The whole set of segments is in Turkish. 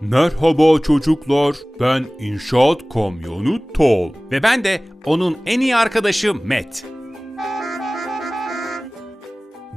Merhaba çocuklar, ben inşaat kamyonu Tol. Ve ben de onun en iyi arkadaşı Matt.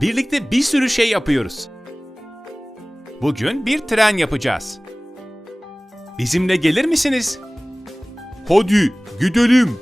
Birlikte bir sürü şey yapıyoruz. Bugün bir tren yapacağız. Bizimle gelir misiniz? Hadi gidelim.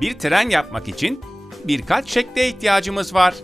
Bir tren yapmak için birkaç şekle ihtiyacımız var.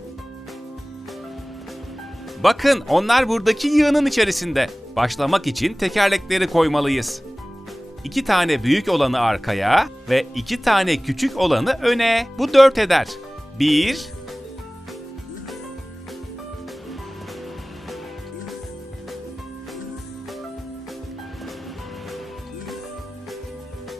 Bakın onlar buradaki yığının içerisinde. Başlamak için tekerlekleri koymalıyız. İki tane büyük olanı arkaya ve iki tane küçük olanı öne. Bu dört eder. Bir...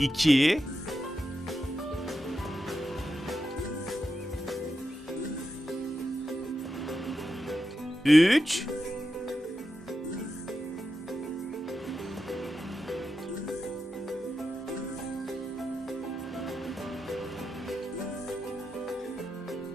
İki... Üç...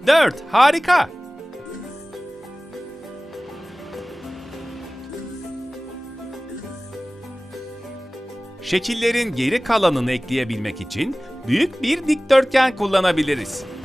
Dört. Harika. Şekillerin geri kalanını ekleyebilmek için büyük bir dikdörtgen kullanabiliriz.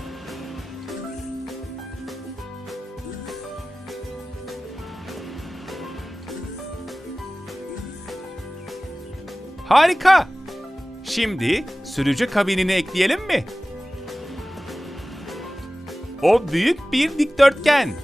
Harika. Şimdi sürücü kabinini ekleyelim mi? O büyük bir dikdörtgen.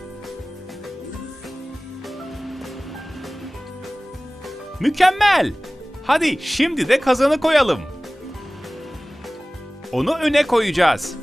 Mükemmel. Hadi şimdi de kazanı koyalım. Onu öne koyacağız.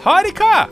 Harika.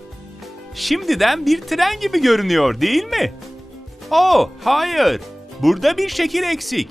Şimdiden bir tren gibi görünüyor değil mi? Oh, hayır. Burada bir şekil eksik.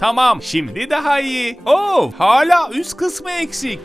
Tamam, şimdi daha iyi. Oh, hala üst kısmı eksik.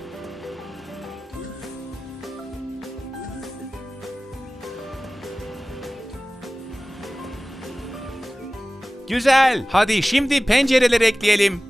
Güzel. Hadi şimdi pencereleri ekleyelim.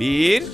Bir.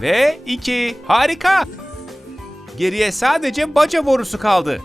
Ve iki. Harika. Geriye sadece baca borusu kaldı.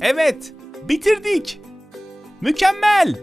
Evet, bitirdik. Mükemmel.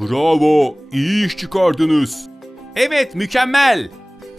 Bravo, iyi iş çıkardınız. Evet, mükemmel.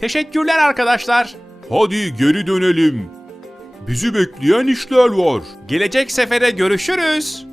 Teşekkürler arkadaşlar. Hadi geri dönelim. Bizi bekleyen işler var. Gelecek sefere görüşürüz.